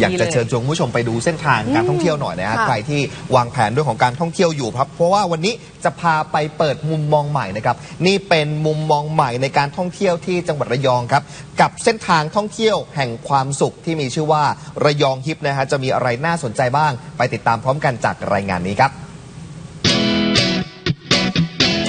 อยากจะดีเลยเชิญชวนคุณผู้ชมไปดูเส้นทางการท่องเที่ยวหน่อยนะฮะค่ะใครที่วางแผนเรื่องของการท่องเที่ยวอยู่ครับเพราะว่าวันนี้จะพาไปเปิดมุมมองใหม่นะครับนี่เป็นมุมมองใหม่ในการท่องเที่ยวที่จังหวัดระยองครับกับเส้นทางท่องเที่ยวแห่งความสุขที่มีชื่อว่าระยองฮิปนะฮะจะมีอะไรน่าสนใจบ้าง ไปติดตามพร้อมกันจากรายงานนี้ครับ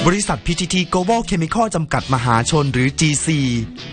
บริษัท PTT Global Chemical จำกัดมหาชนหรือ GC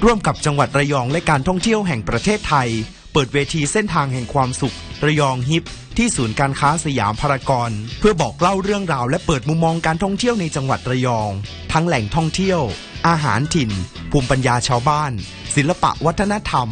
ร่วมกับจังหวัดระยองและการท่องเที่ยวแห่งประเทศไทยเปิดเวทีเส้นทางแห่งความสุข ระยองฮิป ที่ศูนย์การค้าสยามพารากอนเพื่อบอกเล่าเรื่องราวและเปิดมุมมองการท่องเที่ยวในจังหวัดระยอง ทั้งแหล่งท่องเที่ยว อาหารถิ่น ภูมิปัญญาชาวบ้าน ศิลปะวัฒนธรรม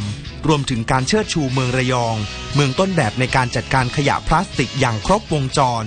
รวมถึงการเชิดชูเมืองระยอง เมืองต้นแบบในการจัดการขยะพลาสติกอย่างครบวงจร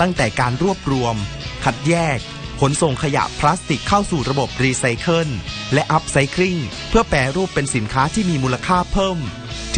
ตั้งแต่การรวบรวม คัดแยกขนส่งขยะพลาสติกเข้าสู่ระบบรีไซเคิลและอัพไซคลิงเพื่อแปรรูปเป็นสินค้าที่มีมูลค่าเพิ่ม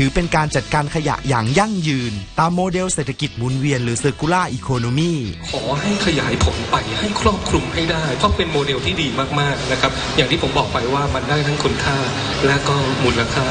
ถือเป็นการจัดการขยะอย่างยั่งยืน ตามโมเดลเศรษฐกิจหมุนเวียนหรือ Circular Economy ขอให้ขยายผลไปให้ครอบคลุมให้ได้ เพราะเป็นโมเดลที่ดีมากๆนะครับอย่างที่ผมบอกไปว่ามันได้ทั้งคุณค่าและก็มูลค่า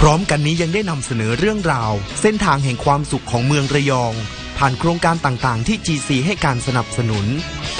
พร้อมกันนี้ยังได้นำเสนอเรื่องราว เส้นทางแห่งความสุขของเมืองระยอง ผ่านโครงการต่างๆ ที่ GC ให้การสนับสนุน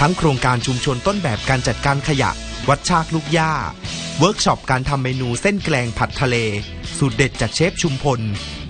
ทั้งโครงการชุมชนต้นแบบการจัดการขยะ วัดชากลูกย่าเวิร์กช็อปการทำเมนูเส้นแกลงผัดทะเล สูตรเด็ดจากเชฟชุมพล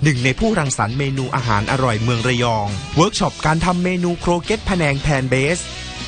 หนึ่งในผู้รังสรรค์เมนูอาหารอร่อยเมืองระยอง เวิร์กช็อปการทำเมนูโครเกตพะแนงแพนเบส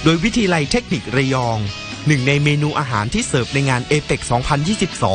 โดยวิทยาลัยเทคนิคระยอง หนึ่งในเมนูอาหารที่เสิร์ฟในงานเอเปก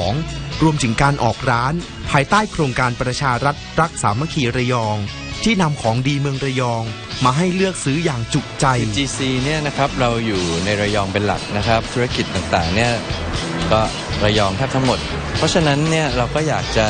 2022 รวมถึงการออกร้าน ภายใต้โครงการประชารัฐรักสามัคคีระยอง ที่นำของดีเมืองระยองมาให้เลือกซื้ออย่างจุใจ GC เนี่ยนะครับเราอยู่ในระยองเป็นหลักนะครับ ธุรกิจต่างๆเนี่ยก็ระยองแทบทั้งหมด เพราะฉะนั้นเนี่ยเราก็อยากจะ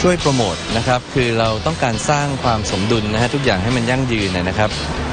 ช่วยโปรโมทนะครับคือเราต้องการสร้างความสมดุลนะฮะทุกอย่างให้มันยั่งยืนนะครับ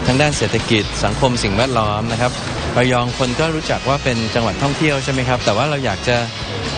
ทั้งด้านเศรษฐกิจสังคมสิ่งแวดล้อมนะครับระยองคนก็รู้จักว่าเป็นจังหวัดท่องเที่ยวใช่ไหมครับแต่ว่าเราอยากจะ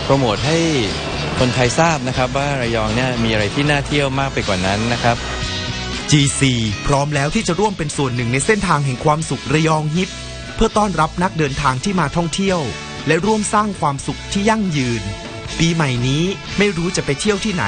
โปรโมทให้คนไทยทราบนะครับว่าระยองเนี่ยมีอะไรที่น่าเที่ยวมากไปกว่านั้นนะครับ GC พร้อมแล้วที่จะร่วมเป็นส่วนหนึ่งในเส้นทางแห่งความสุขระยองฮิปเพื่อต้อนรับนักเดินทางที่มาท่องเที่ยว และร่วมสร้างความสุขที่ยั่งยืน ปีใหม่นี้ไม่รู้จะไปเที่ยวที่ไหน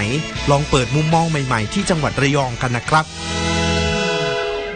ลองเปิดมุมมองใหม่ๆ ที่จังหวัดระยองกันนะครับ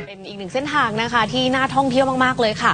เป็นอีกหนึ่งเส้นทางนะคะที่น่าท่องเที่ยวมากๆเลยค่ะ